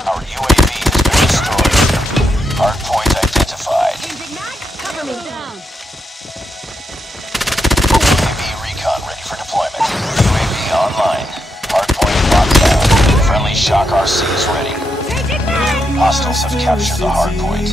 Our UAV has been destroyed. Hardpoint identified. Cover me. UAV recon ready for deployment. UAV online. Hardpoint locked down. Friendly shock RC is ready. Hostiles have captured the. Hardpoint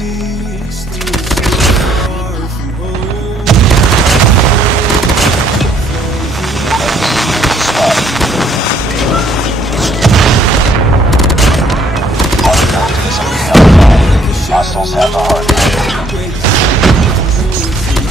Hostiles have the hardpoint.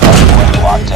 Hardpoint locked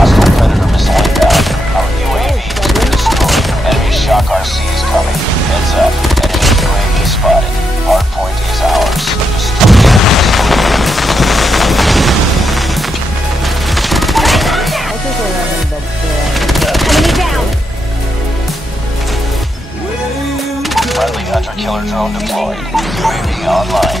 killer drone deployed. UAV online.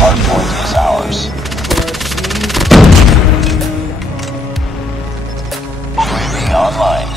Hardpoint is ours. UAV online.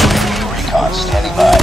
UAV recon standing by.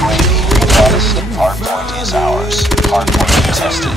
UAV recon hardpoint is ours. Hardpoint contested.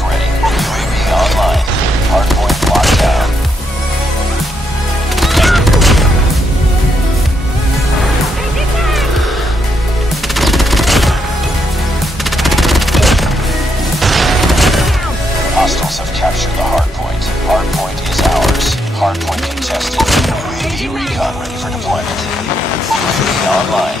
Online.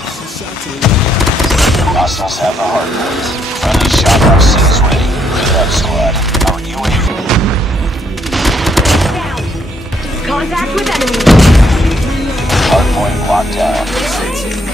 Hostiles have the hardpoint. Friendly shock RC is ready. Get up, squad. Our UAV. Down. Contact with enemy. Hardpoint locked down.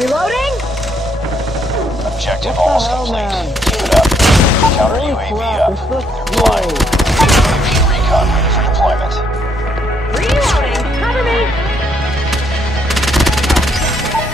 Reloading. Objective almost complete. Keep it up. Counter UAV up. They're flying. UAV recon ready for deployment. Reloading. Cover me.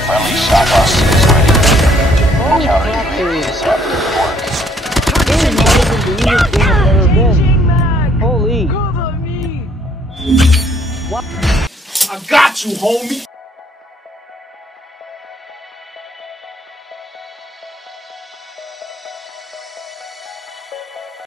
Friendly shock RC is ready. Counter UAV is up. Good work. Changing mag. Holy. I got you, homie.